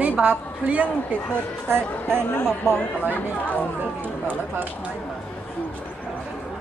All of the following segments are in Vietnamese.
នេះបើភ្លៀងគេធ្វើតែតែនឹងមកបងកន្លែងនេះបងបើឥឡូវបើថ្ងៃមក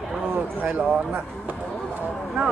โอ้ไทยร้อนนะណោះ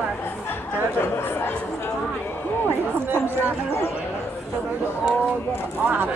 ចាទៅអូយខំខំស្អាតហ្នឹងទៅអូយកអត់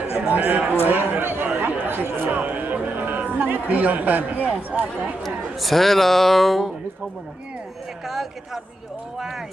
Yes អត់ទេ Say hello.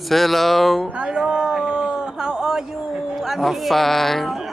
Say hello. Hello how are you I'm I'm fine. now.